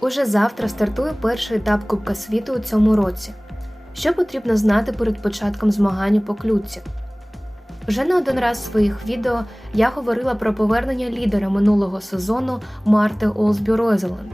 Уже завтра стартує перший етап Кубка світу у цьому році. Що потрібно знати перед початком змагань по клюці? Вже не один раз в своїх відео я говорила про повернення лідера минулого сезону Марти Олсбю Розеланд.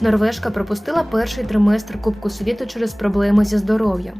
Норвежка пропустила перший триместр Кубку світу через проблеми зі здоров'ям.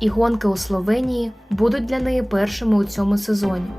І гонки у Словенії будуть для неї першими у цьому сезоні.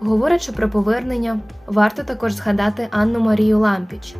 Говорячи про повернення, варто також згадати Анну Марію Лампіч,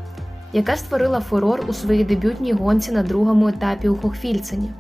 яка створила фурор у своїй дебютній гонці на другому етапі у Хохфільцені.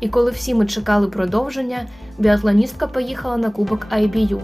І коли всі ми чекали продовження, біатлоністка поїхала на Кубок IBU.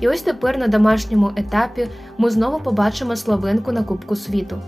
І ось тепер на домашньому етапі ми знову побачимо словенку на Кубку світу.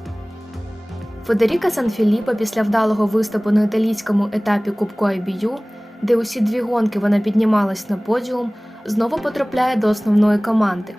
Федеріка Санфіліппо після вдалого виступу на італійському етапі Кубку IBU, де усі дві гонки вона піднімалась на подіум, знову потрапляє до основної команди.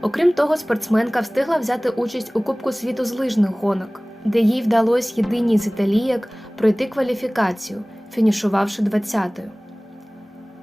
Окрім того, спортсменка встигла взяти участь у Кубку світу з лижних гонок, де їй вдалося єдиній з італієк пройти кваліфікацію, фінішувавши 20-ю.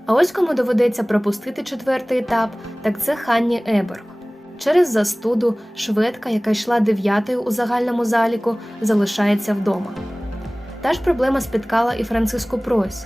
А ось кому доведеться пропустити четвертий етап, так це Ханні Еберг. Через застуду шведка, яка йшла дев'ятою у загальному заліку, залишається вдома. Та ж проблема спіткала і Франциску Пройс.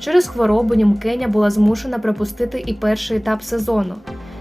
Через хворобу німкеня була змушена пропустити і перший етап сезону.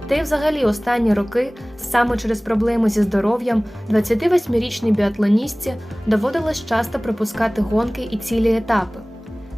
Та й взагалі останні роки, саме через проблеми зі здоров'ям, 28-річній біатлоністці доводилось часто пропускати гонки і цілі етапи.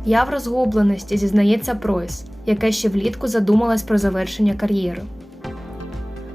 Я в розгубленості зізнається Пройс, яка ще влітку задумалась про завершення кар'єри.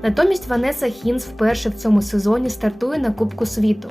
Натомість Ванеса Хінс вперше в цьому сезоні стартує на Кубку світу.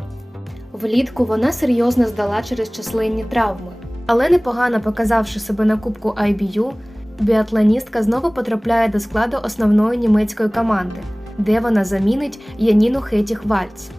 Влітку вона серйозно здала через численні травми, але непогано показавши себе на Кубку IBU, біатлоністка знову потрапляє до складу основної німецької команди, де вона замінить Яніну Хетіх Вальц.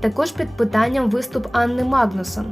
Також під питанням виступ Анни Магнусон,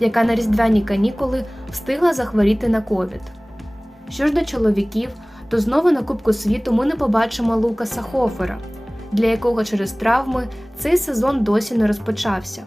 яка на різдвяні канікули встигла захворіти на ковід. Що ж до чоловіків, то знову на Кубку світу ми не побачимо Лукаса Хофера, для якого через травми цей сезон досі не розпочався.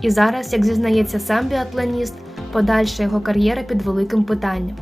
І зараз, як зізнається сам біатлоніст, подальша його кар'єра під великим питанням.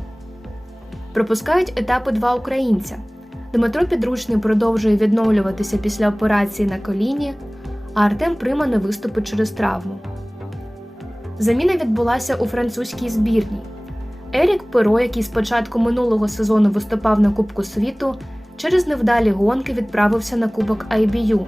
Пропускають етапи два українця. Дмитро Підручний продовжує відновлюватися після операції на коліні, а Артем Прима не виступить через травму. Заміна відбулася у французькій збірній. Ерік Перо, який з початку минулого сезону виступав на Кубку світу, через невдалі гонки відправився на Кубок IBU.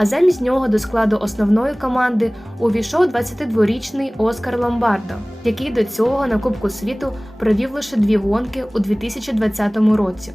А замість нього до складу основної команди увійшов 22-річний Оскар Ломбардо, який до цього на Кубку світу провів лише дві гонки у 2020 році.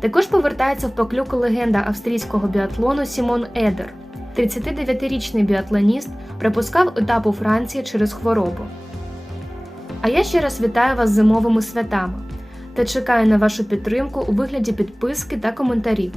Також повертається в поклюку легенда австрійського біатлону Сімон Едер. 39-річний біатлоніст пропускав етап у Франції через хворобу. А я ще раз вітаю вас зимовими святами та чекаю на вашу підтримку у вигляді підписки та коментарів.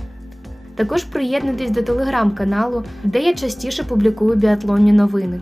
Також приєднуйтесь до телеграм-каналу, де я частіше публікую біатлонні новини.